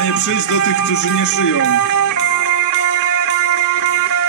Panie, przyjdź do tych, którzy nie żyją.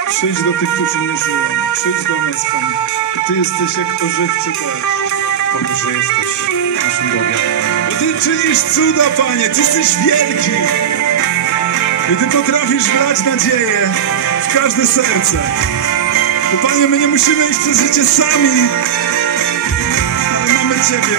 Przyjdź do tych, którzy nie żyją. Przyjdź do nas, Panie. I Ty jesteś jak ożywczy deszcz. Powiedz, że jesteś naszym Bogiem. Bo Ty czynisz cuda, Panie. Ty jesteś wielki. I Ty potrafisz wlać nadzieję w każde serce. Bo Panie, my nie musimy iść przez życie sami, ale mamy Ciebie.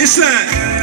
Jeszcze!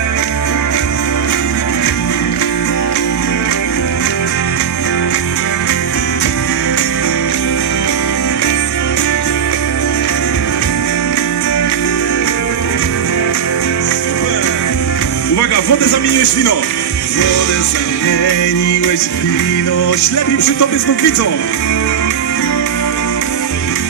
W wino. Wodę zamieniłeś w wino. Ślepi przy tobie znów widzą.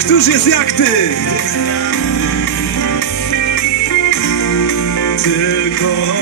Któż jest jak ty? Tylko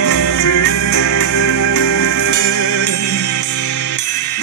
ty.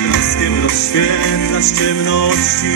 Blaskiem rozświetlasz ciemności.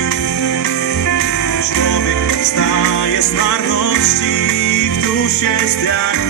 Człowiek powstaje z marności. Któż jest jak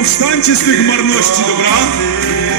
powstańcie z tych marności, dobra?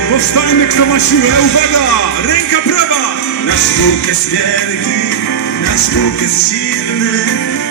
Powstańmy, kto ma siłę. Uwaga! Ręka prawa! Nasz Bóg jest wielki, nasz Bóg jest silny.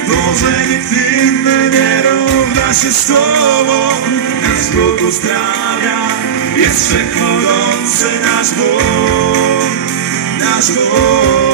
Boże, nikt inny nie równa się z Tobą. Nasz Bóg uzdrawia, jest wszechmogący nasz Bóg. Nasz Bóg,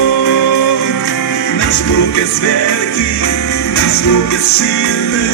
nasz Bóg jest wielki, nasz Bóg jest silny.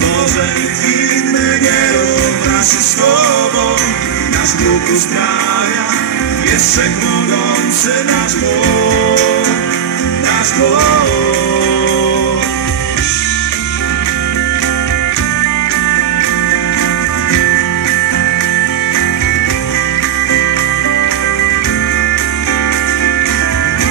Boże, nikt inny nie równa się z Tobą. Nasz Bóg uzdrawia, jest wszechmogący nasz Bóg, nasz Bóg.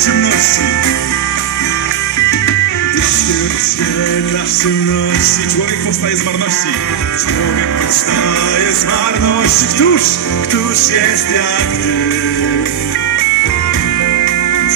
Rozświetlasz ciemności. Blaskiem rozświetlasz ciemności. Człowiek powstaje z marności. Człowiek powstaje z marności. Któż, któż jest jak Ty?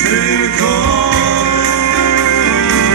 Tylko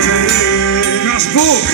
Ty. Nasz Bóg!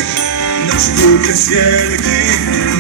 Nasz Bóg jest wielki,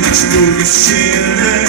nasz Bóg jest silny.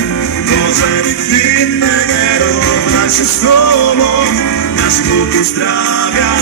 Boże, nikt inny nie równa się z Tobą. Nasz Bóg uzdrawia,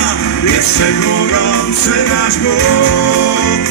jest wszechmogący nasz Bóg.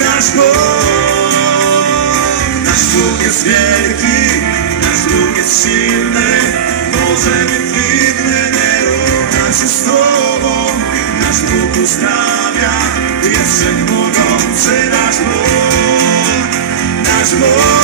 Nasz Bóg, nasz Bóg jest wielki, nasz Bóg jest silny. Boże, nikt inny nie równa się z Tobą. Nasz Bóg uzdrawia, jest wszechmogący nasz Bóg. Nasz Bóg,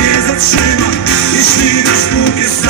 nie zatrzyma. Jeśli nasz Bóg jest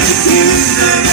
Boże jest inny,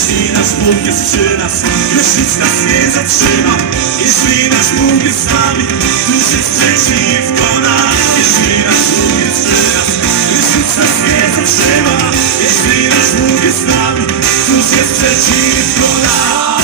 Jeśli nasz Bóg jest przy nas, już nic nas nie zatrzyma. Jeśli nasz Bóg jest z nami, któż jest przeciwko nam? Jeśli nasz Bóg jest przy nas, już nic nas nie zatrzyma. Jeśli nasz Bóg jest z nami, któż jest przeciwko nam?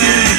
you.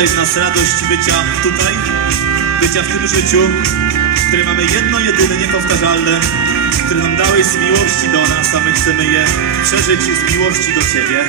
W nas radość bycia tutaj, bycia w tym życiu, które mamy jedno, jedyne, niepowtarzalne, które nam dałeś z miłości do nas, a my chcemy je przeżyć z miłości do Ciebie.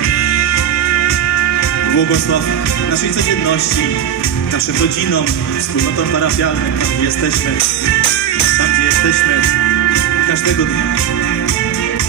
Błogosław naszej codzienności, naszym rodzinom, wspólnotom parafialnym, tam gdzie jesteśmy, tam gdzie jesteśmy, każdego dnia.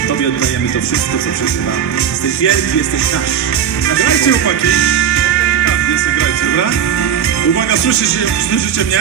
Tobie oddajemy to wszystko, co przeżywamy. Jesteś wielki, jesteś nasz. nasz Grajcie, chłopaki. Delikatnie sobie grajcie, dobra? Uwaga, słyszycie, słyszycie mnie?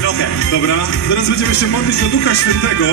Trochę. Dobra, teraz będziemy się modlić do Ducha Świętego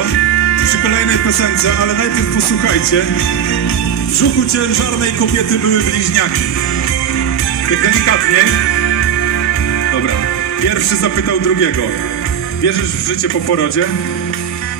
przy kolejnej piosence, ale najpierw posłuchajcie. W brzuchu ciężarnej kobiety były bliźniaki. Tak delikatniej. Dobra. Pierwszy zapytał drugiego. Wierzysz w życie po porodzie?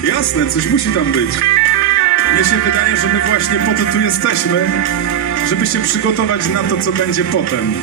Jasne, coś musi tam być. Mnie się wydaje, że my właśnie po to tu jesteśmy, żeby się przygotować na to, co będzie potem.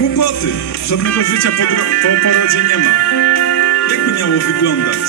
Głupoty! Żadnego życia po, po porodzie nie ma. Jakby miało wyglądać?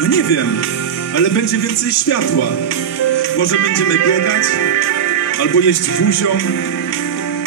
No nie wiem, ale będzie więcej światła. Może będziemy biegać? Albo jeść buzią?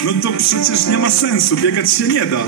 No to przecież nie ma sensu, biegać się nie da.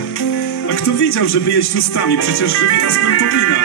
A kto widział, żeby jeść ustami? Przecież żywi nas pępowina.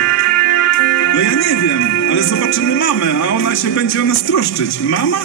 No ja nie wiem, ale zobaczymy mamę, a ona się będzie o nas troszczyć. Mama?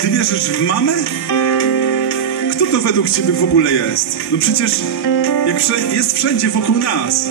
Ty wierzysz w mamę? Kto to według ciebie w ogóle jest? No przecież jak jest wszędzie wokół nas.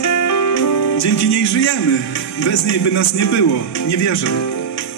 Dzięki niej żyjemy. Bez niej by nas nie było. Nie wierzę.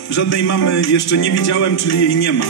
Żadnej mamy jeszcze nie widziałem, czyli jej nie ma.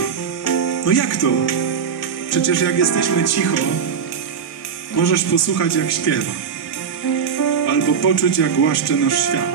No jak to? Przecież jak jesteśmy cicho, możesz posłuchać jak śpiewa. Albo poczuć jak łaszcze nasz świat.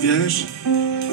Wiesz,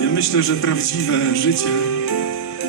ja myślę, że prawdziwe życie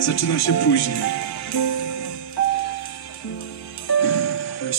zaczyna się później.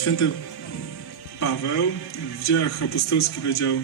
Święty Paweł w dziejach apostolskich powiedział: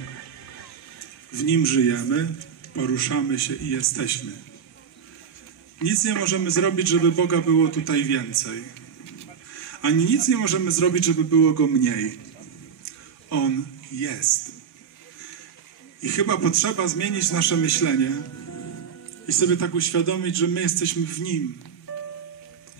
W nim żyjemy, poruszamy się i jesteśmy. Nic nie możemy zrobić, żeby Boga było tutaj więcej. Ani nic nie możemy zrobić, żeby było go mniej. On jest. I chyba potrzeba zmienić nasze myślenie i sobie tak uświadomić, że my jesteśmy w Nim.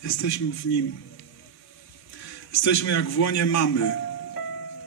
Jesteśmy w Nim. Jesteśmy jak w łonie mamy.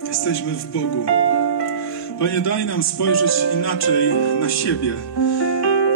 Jesteśmy w Bogu. Panie, daj nam spojrzeć inaczej na siebie.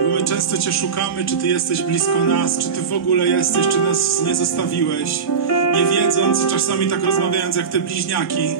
Bo my często Cię szukamy, czy Ty jesteś blisko nas, czy Ty w ogóle jesteś, czy nas nie zostawiłeś. Nie wiedząc, czasami tak rozmawiając jak te bliźniaki,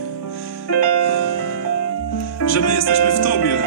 że my jesteśmy w Tobie.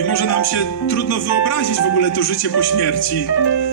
I może nam się trudno wyobrazić w ogóle to życie po śmierci.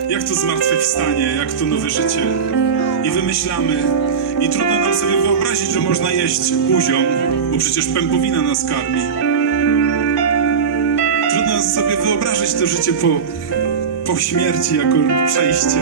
Jak to zmartwychwstanie, jak to nowe życie. I wymyślamy. I trudno nam sobie wyobrazić, że można jeść buzią, bo przecież pępowina nas karmi. Trudno sobie wyobrazić to życie po, po śmierci jako przejście,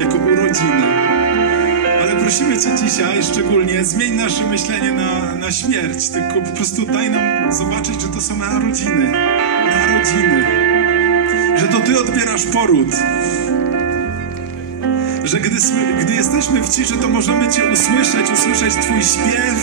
jako urodziny. Ale prosimy Cię dzisiaj szczególnie, zmień nasze myślenie na, na śmierć, tylko po prostu daj nam zobaczyć, że to są narodziny. Narodziny. Że to Ty odbierasz poród. Że gdy, gdy jesteśmy w ciszy, to możemy Cię usłyszeć, usłyszeć Twój śpiew.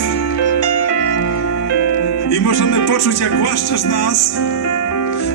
I możemy poczuć, jak głaszczesz nas.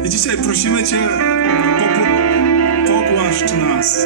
I dzisiaj prosimy Cię, po, po, pogłaszcz nas.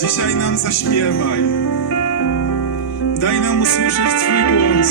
Dzisiaj nam zaśpiewaj. Daj nam usłyszeć Twój głos.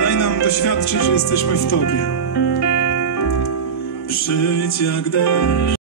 Daj nam doświadczyć, że jesteśmy w Tobie. Przyjdź jak deszcz.